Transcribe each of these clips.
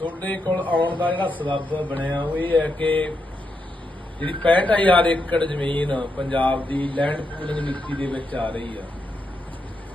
ਤੁਹਾਡੇ ਕੋਲ ਆਉਣ ਦਾ ਜਿਹੜਾ ਸਬੱਬ ਬਣਿਆ ਉਹ ਇਹ ਹੈ ਕਿ ਜਿਹੜੀ 65000 ਏਕੜ ਜ਼ਮੀਨ ਪੰਜਾਬ ਦੀ ਲੈਂਡ ਪੂਲਿੰਗ ਨੀਤੀ ਦੇ ਵਿੱਚ ਆ ਰਹੀ ਆ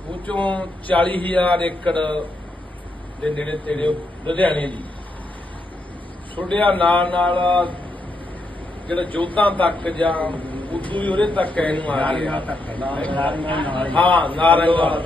ਉਹ ਚੋਂ 40000 ਏਕੜ ਦੇ ਨੇੜੇ ਤੇੜੇ ਲੁਧਿਆਣੇ ਦੀ। ਛੋੜਿਆ ਨਾਲ ਨਾਲ ਜਿਹੜਾ ਜੋਧਾਂ ਤੱਕ ਜਾਂ ਉਦੋਂ ਵੀ ਉਹਦੇ ਤੱਕ ਇਹਨੂੰ ਆ ਗਿਆ ਹਾਂ ਨਾਰੰਗਵਾਲ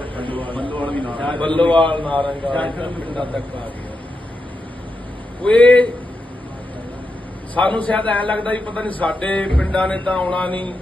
ਬੱਲੋਵਾਲ ਨਾਰੰਗਵਾਲ ਪਿੰਡਾਂ ਤੱਕ ਆ ਗਿਆ ਉਹ ਸਾਨੂੰ ਸ਼ਾਇਦ ਐ ਲੱਗਦਾ ਵੀ ਪਤਾ ਨਹੀਂ ਸਾਡੇ ਪਿੰਡਾਂ ਨੇ ਤਾਂ ਆਉਣਾ ਨਹੀਂ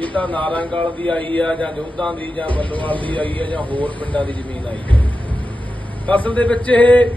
ਇਹ ਤਾਂ ਨਾਰੰਗਵਾਲ ਦੀ ਆਈ ਆ ਜਾਂ ਜੋਧਾਂ ਦੀ ਜਾਂ ਬੱਲੋਵਾਲ ਦੀ ਆਈ ਆ ਜਾਂ ਹੋਰ ਪਿੰਡਾਂ ਦੀ ਜ਼ਮੀਨ ਆਈ ਆ। ਅਸਲ ਦੇ ਵਿੱਚ ਇਹ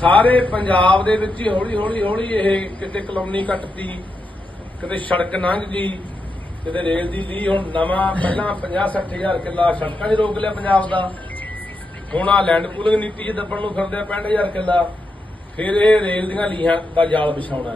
ਸਾਰੇ ਪੰਜਾਬ ਦੇ ਵਿੱਚ ਹੀ ਹੌਲੀ ਹੌਲੀ ਹੌਲੀ ਇਹ ਕਿਤੇ ਕਲੋਨੀ ਕੱਟਤੀ, ਕਿਤੇ ਸੜਕ ਲੰਘ ਗਈ, ਕਿਤੇ ਰੇਲ ਦੀ ਲੀ ਹੁਣ ਨਵਾਂ, ਪਹਿਲਾਂ 50 60000 ਕਿੱਲਾ ਸੜਕਾਂ 'ਚ ਰੋਕ ਲਿਆ ਪੰਜਾਬ ਦਾ। ਹੁਣ ਆ ਲੈਂਡ ਪੂਲਿੰਗ ਨੀਤੀ 'ਚ ਦੱਬਣ ਨੂੰ ਫਿਰਦੇ ਆ 65000 ਕਿੱਲਾ, ਫਿਰ ਇਹ ਰੇਲ ਦੀਆਂ ਲੀਹਾਂ ਦਾ ਜਾਲ ਵਿਛਾਉਣਾ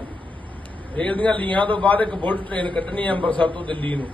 ਰੇਲ ਦੀਆਂ ਲੀਹਾਂ ਤੋਂ ਬਾਅਦ ਇੱਕ ਬੁਲਟ ਟ੍ਰੇਨ ਕੱਢਣੀ ਹੈ ਅੰਮ੍ਰਿਤਸਰ ਤੋਂ ਦਿੱਲੀ ਨੂੰ।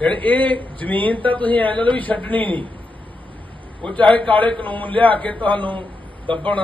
ਜਿਹੜੇ ਇਹ ਜ਼ਮੀਨ ਤਾਂ ਤੁਸੀਂ ਐ ਲਓ ਵੀ ਛੱਡਣੀ ਨਹੀਂ। ਉਹ ਚਾਹੇ ਕਾਲੇ ਕਾਨੂੰਨ ਲਿਆ ਕੇ ਤੁਹਾਨੂੰ ਦੱਬਣ,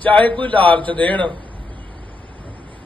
ਚਾਹੇ ਕੋਈ ਲਾਲਚ ਦੇਣ,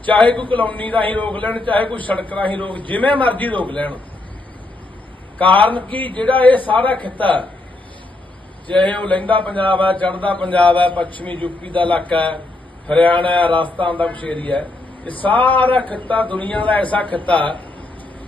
ਚਾਹੇ ਕੋਈ ਕਲੋਨੀ ਰਾਹੀਂ ਰੋਕ ਲੈਣ, ਚਾਹੇ ਕੋਈ ਸੜਕ ਰਾਹੀਂ ਰੋਕ, ਜਿਵੇਂ ਮਰਜ਼ੀ ਰੋਕ ਲੈਣ। ਕਾਰਨ ਕੀ? ਜਿਹੜਾ ਇਹ ਸਾਰਾ ਖਿੱਤਾ ਚਾਹੇ ਉਹ ਲਹਿੰਦਾ ਪੰਜਾਬ ਹੈ, ਚੜ੍ਹਦਾ ਪੰਜਾਬ ਹੈ, ਪੱਛਮੀ ਯੂਪੀ ਦਾ ਇਲਾਕਾ ਹੈ, ਹਰਿਆਣਾ ਹੈ, ਰਾਜਸਥਾਨ ਦਾ ਕੁਛ ਏਰੀਆ ਹੈ, ਇਹ ਸਾਰਾ ਖਿੱਤਾ ਦੁਨੀਆ ਦਾ ਐਸਾ ਖਿੱਤਾ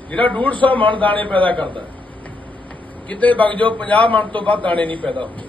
ਜਿਹੜਾ 150 ਮਣ ਦਾਣੇ ਪੈਦਾ ਕਰਦਾ ਕਿਤੇ ਬਗਜੋ 50 ਮਣ ਤੋਂ ਵੱਧ ਦਾਣੇ ਨਹੀਂ ਪੈਦਾ ਹੁੰਦੇ।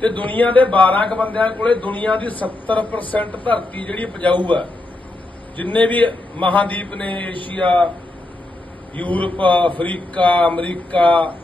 ਤੇ ਦੁਨੀਆ ਦੇ 12 ਕ ਬੰਦਿਆਂ ਕੋਲੇ ਦੁਨੀਆ ਦੀ 70% ਧਰਤੀ ਜਿਹੜੀ ਉਪਜਾਊ ਹੈ, ਜਿੰਨੇ ਵੀ ਮਹਾਦੀਪ ਨੇ, ਏਸ਼ੀਆ, ਯੂਰਪ, ਅਫਰੀਕਾ, ਅਮਰੀਕਾ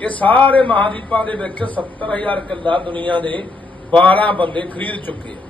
ਇਹ ਸਾਰੇ ਮਹਾਦੀਪਾਂ ਦੇ ਵਿੱਚ 70000 ਕਿੱਲਾ ਦੁਨੀਆ ਦੇ 12 ਬੰਦੇ ਖਰੀਦ ਚੁੱਕੇ ਆ।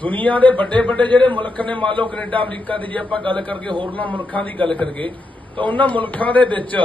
ਦੁਨੀਆ ਦੇ ਵੱਡੇ ਵੱਡੇ ਜਿਹੜੇ ਮੁਲਕ ਨੇ, ਮੰਨ ਲਓ ਕੈਨੇਡਾ, ਅਮਰੀਕਾ ਦੀ ਜੇ ਆਪਾਂ ਗੱਲ ਕਰਕੇ ਹੋਰਨਾਂ ਮੁਲਕਾਂ ਦੀ ਗੱਲ ਕਰਗੇ ਤਾਂ ਉਹਨਾਂ ਮੁਲਕਾਂ ਦੇ ਵਿੱਚ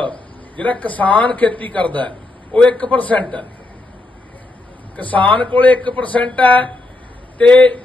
ਜਿਹੜਾ ਕਿਸਾਨ ਖੇਤੀ ਕਰਦਾ ਉਹ 1% ਹੈ। ਕਿਸਾਨ ਕੋਲੇ 1% ਹੈ ਤੇ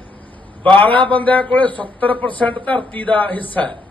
12 ਬੰਦਿਆਂ ਕੋਲੇ 70% ਧਰਤੀ ਦਾ ਹਿੱਸਾ ਹੈ।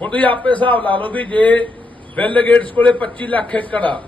ਹੁਣ ਤੁਸੀਂ ਆਪੇ ਹਿਸਾਬ ਲਾ ਲਓ ਵੀ ਜੇ ਬਿੱਲ ਗੇਟਸ ਕੋਲੇ 25 ਲੱਖ ਏਕੜ ਆ।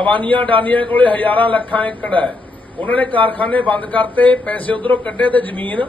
ਅਵਾਨੀਆਂ ਡਾਨੀਆਂ ਕੋਲੇ ਹਜ਼ਾਰਾਂ ਲੱਖਾਂ ਏਕੜ ਹੈ ਉਹਨਾਂ ਨੇ ਕਾਰਖਾਨੇ ਬੰਦ ਕਰਤੇ, ਪੈਸੇ ਉਧਰੋਂ ਕੱਢੇ ਤੇ ਜ਼ਮੀਨ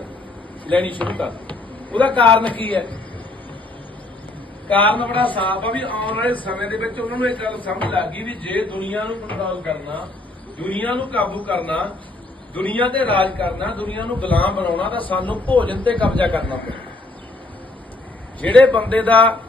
ਲੈਣੀ ਸ਼ੁਰੂ ਕਰ ਦਿੱਤੀ। ਉਹਦਾ ਕਾਰਨ ਕੀ ਹੈ? ਕਾਰਨ ਬੜਾ ਸਾਫ਼ ਆ ਵੀ ਆਉਣ ਵਾਲੇ ਸਮੇਂ ਦੇ ਵਿੱਚ ਉਹਨਾਂ ਨੂੰ ਇਹ ਗੱਲ ਸਮਝ ਲੱਗ ਗਈ ਵੀ ਜੇ ਦੁਨੀਆ ਨੂੰ ਕੰਟਰੋਲ ਕਰਨਾ, ਦੁਨੀਆ ਨੂੰ ਕਾਬੂ ਕਰਨਾ, ਦੁਨੀਆ ਤੇ ਰਾਜ ਕਰਨਾ, ਦੁਨੀਆ ਨੂੰ ਗੁਲਾਮ ਬਣਾਉਣਾ, ਤਾਂ ਸਾਨੂੰ ਭੋਜਨ ਤੇ ਕਬਜ਼ਾ ਕਰਨਾ ਪਵੇ ਜਿਹੜੇ ਬੰਦੇ ਦਾ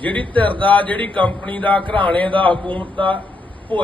ਜਿਹੜੀ ਧਿਰ ਦਾ ਜਿਹੜੀ ਕੰਪਨੀ ਦਾ ਘਰਾਣੇ ਦਾ ਹਕੂਮਤ ਦਾ